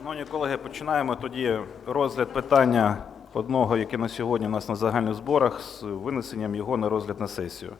Шановні колеги, починаємо тоді розгляд питання одного, яке на сьогодні у нас на загальних зборах, з винесенням його на розгляд на сесію.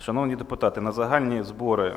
Шановні депутати, на загальні збори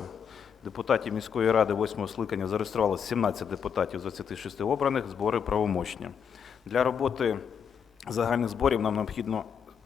депутатів міської ради 8 скликання зареєструвалося 17 депутатів з 26 обраних, збори правомочні. Для роботи загальних зборів нам необхідно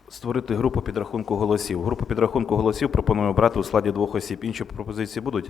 створити групу підрахунку голосів. Групу підрахунку голосів пропоную обрати у складі двох осіб. Інші пропозиції будуть?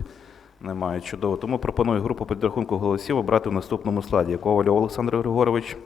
Немає. Чудово. Тому пропоную групу підрахунку голосів обрати в наступному складі. Ковальов Олександр Григорович,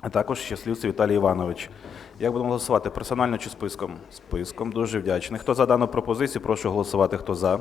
а також Щасливцев Віталій Іванович. Як будемо голосувати? Персонально чи списком? Списком. Дуже вдячний. Хто за дану пропозицію, прошу голосувати. Хто за?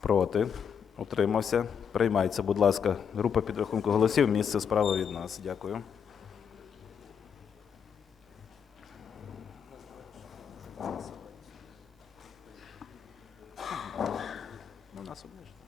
Проти? Утримався? Приймається, будь ласка. Група підрахунку голосів. Місце справа від нас. Дякую. Ну, нас обмежено.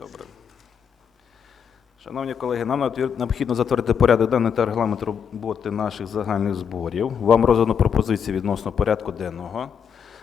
Добре. Шановні колеги, нам необхідно затвердити порядок денний та регламент роботи наших загальних зборів. Вам роздано пропозиції відносно порядку денного,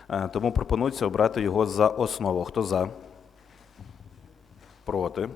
Е, тому пропонується обрати його за основу. Хто за? Проти?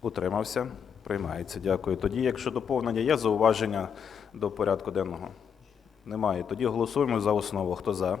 Утримався? Приймається. Дякую. Тоді, якщо доповнення є, зауваження до порядку денного? Немає. Тоді голосуємо за основу. Хто за? В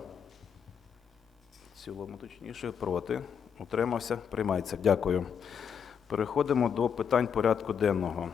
цілому точніше, проти. Утримався? Приймається. Дякую. Переходимо до питань порядку денного.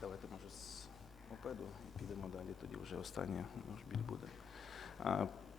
Давайте, може, з мопеду і підемо далі. Тоді вже останнє може, біль буде.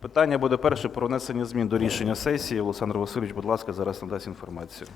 Питання буде перше про внесення змін до рішення сесії. Олександр Васильович, будь ласка, зараз надасть інформацію.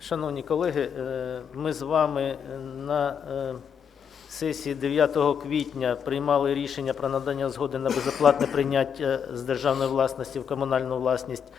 Шановні колеги, е, ми з вами е, на е, сесії 9 квітня приймали рішення про надання згоди на безоплатне прийняття з державної власності в комунальну власність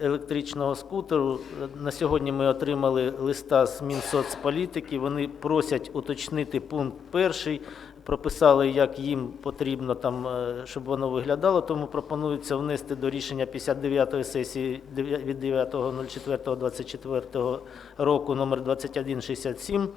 електричного скутеру. На сьогодні ми отримали листа з Мінсоцполітики. Вони просять уточнити пункт перший. Прописали, як їм потрібно там, е, щоб воно виглядало, тому пропонується внести до рішення 59-ї сесії від 9.04.24 року номер 2167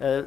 е,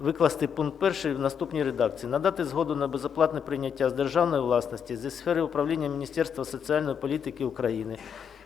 викласти пункт перший в наступній редакції. Надати згоду на безоплатне прийняття з державної власності зі сфери управління Міністерства соціальної політики України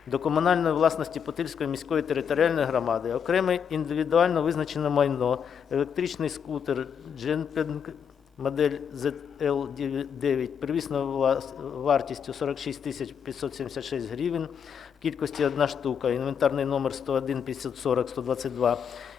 до комунальної власності Путильської міської територіальної громади, окреме індивідуально визначене майно, електричний скутер, джемпінг, модель ZL9 привісною вартістю 46 тисяч 576 гривень кількості одна штука, інвентарний номер 101 540 122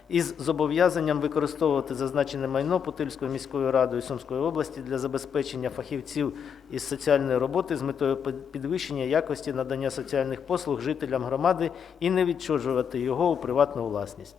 із зобов'язанням використовувати зазначене майно Путильською міською радою Сумської області для забезпечення фахівців із соціальної роботи з метою підвищення якості надання соціальних послуг жителям громади і не відчужувати його у приватну власність.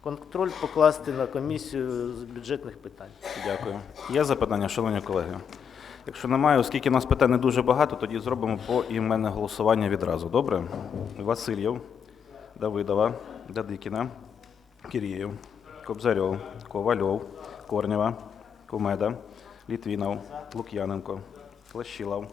Контроль покласти на комісію з бюджетних питань. Дякую. Є запитання, шановні колеги? Якщо немає, оскільки нас питань не дуже багато, тоді зробимо по іменне голосування відразу. Добре? Васильєв, Давидова, Дадикіна, Кірєєв, Кобзарьов, Ковальов, Корнєва, Кумеда, Літвінов, Лук'яненко, Лащилов,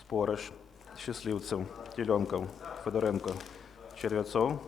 Спориш, Щасливцев, Тільонков, Федоренко, Черв'яцов,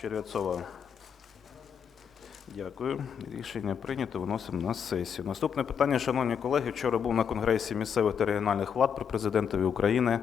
Черв'яцова. Дякую. Рішення прийнято. Виносимо на сесію. Наступне питання, шановні колеги. Вчора був на Конгресі місцевих та регіональних влад при президентові України.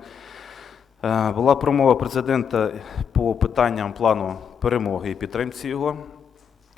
Е, Була промова президента по питанням плану перемоги і підтримці його.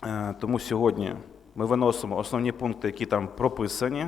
Е, Тому сьогодні ми виносимо основні пункти, які там прописані.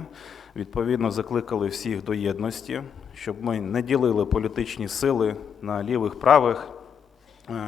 Відповідно, закликали всіх до єдності, щоб ми не ділили політичні сили на лівих, правих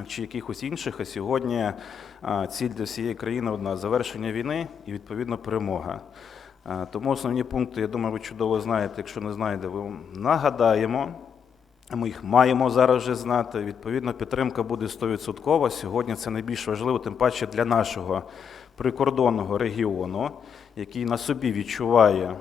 чи якихось інших. А сьогодні е, ціль для всієї країни одна завершення війни і відповідно перемога. Е, Тому основні пункти, я думаю, ви чудово знаєте. Якщо не знаєте, ви нагадаємо. Ми їх маємо зараз вже знати. Відповідно, підтримка буде 100%. Сьогодні це найбільш важливо, тим паче для нашого прикордонного регіону, який на собі відчуває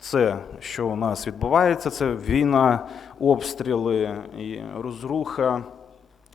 це, що у нас відбувається. Це війна, обстріли і розруха,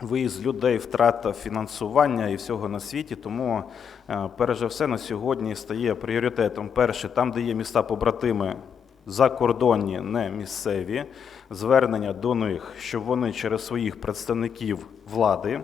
виїзд людей, втрата фінансування і всього на світі. Тому, е, перш за все, на сьогодні стає пріоритетом перше, там, де є міста побратими закордонні, не місцеві, звернення до них, щоб вони через своїх представників влади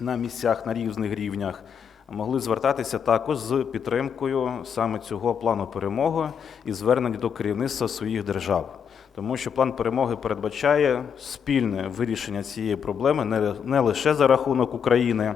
на місцях на різних рівнях могли звертатися також з підтримкою саме цього плану перемоги і звернень до керівництва своїх держав. Тому що план перемоги передбачає спільне вирішення цієї проблеми не- не лише за рахунок України,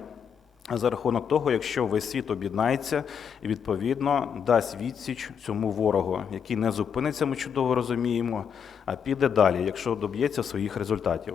а за рахунок того, якщо весь світ об'єднається і відповідно дасть відсіч цьому ворогу, який не зупиниться, ми чудово розуміємо, а піде далі, якщо доб'ється своїх результатів.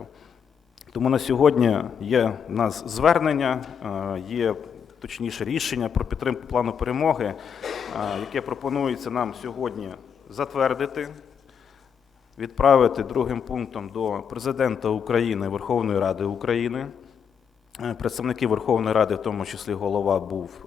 Тому на сьогодні є в нас звернення, е, є точніше рішення про підтримку плану перемоги, е, яке пропонується нам сьогодні затвердити, відправити другим пунктом до президента України, Верховної Ради України. Е, Представники Верховної Ради, в тому числі голова, був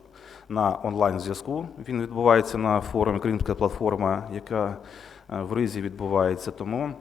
на онлайн-зв'язку. Він відбувається на форумі Кримська платформа, яка е, в Ризі відбувається. Тому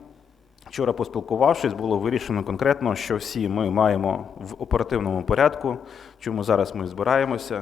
вчора, поспілкувавшись, було вирішено конкретно, що всі ми маємо в оперативному порядку, чому зараз ми збираємося,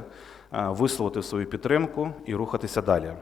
е, висловити свою підтримку і рухатися далі.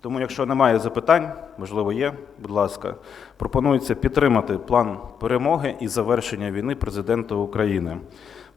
Тому, якщо немає запитань, можливо, є, будь ласка, пропонується підтримати план перемоги і завершення війни президента України.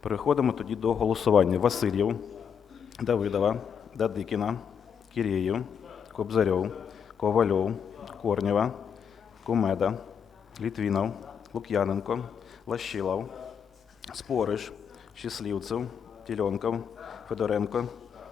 Переходимо тоді до голосування. Васильєв, Давидова, Дадикіна, Кірєєв, Кобзарьов, Ковальов, Корнєва, Кумеда, Літвінов, Лук'яненко, Лащилов, Спориш, Щислівцев, Тільонков, Федоренко,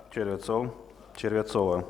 Черв'яцов, Черв'яцова.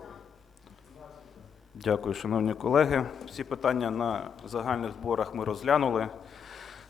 Дякую, шановні колеги. Всі питання на загальних зборах ми розглянули.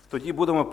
Тоді будемо